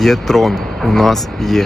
Є-трон у нас є.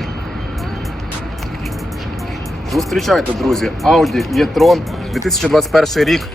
Зустрічайте, друзі, Audi e-tron 2021 рік.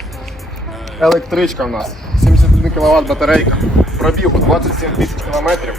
Електричка в нас. 71 кВт батарейка. Пробігу 27 тисяч кілометрів.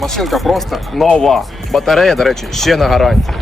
Машинка просто нова. Батарея, до речі, ще на гарантії.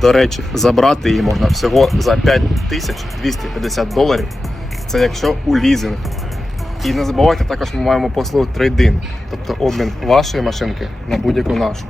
До речі, забрати її можна всього за 5250 доларів. Це якщо у лізинг. І не забувайте, також ми маємо послугу трейдин, тобто обмін вашої машинки на будь-яку нашу.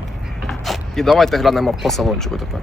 І давайте глянемо по салончику тепер.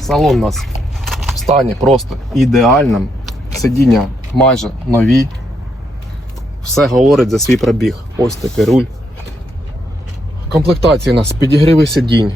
Салон у нас в стані просто ідеальним. Сидіння майже нові. Все говорить за свій пробіг. Ось такий руль. Комплектації у нас підігріви сидінь,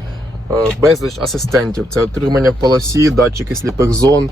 безліч асистентів. Це отримання в полосі, датчики сліпих зон,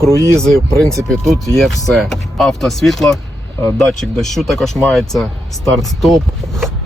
круїзи. В принципі, тут є все. Автосвітло, е, датчик дощу також мається, старт-стоп,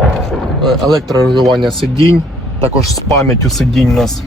е, електрорегулювання сидінь, також з пам'яттю сидінь у нас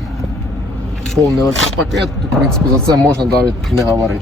повний електропакет. В принципі, за це можна навіть не говорити.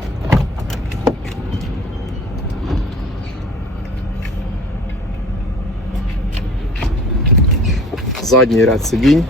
Задній ряд сидінь.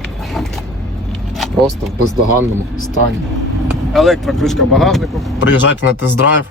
Просто в бездоганному стані. Електрокришка багажнику. Приїжджайте на тест-драйв,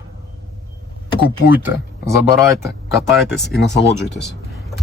купуйте, забирайте, катайтесь і насолоджуйтесь.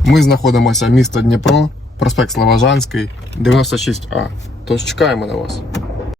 Ми знаходимося місто Дніпро, проспект Славажанський, 96А. Тож чекаємо на вас.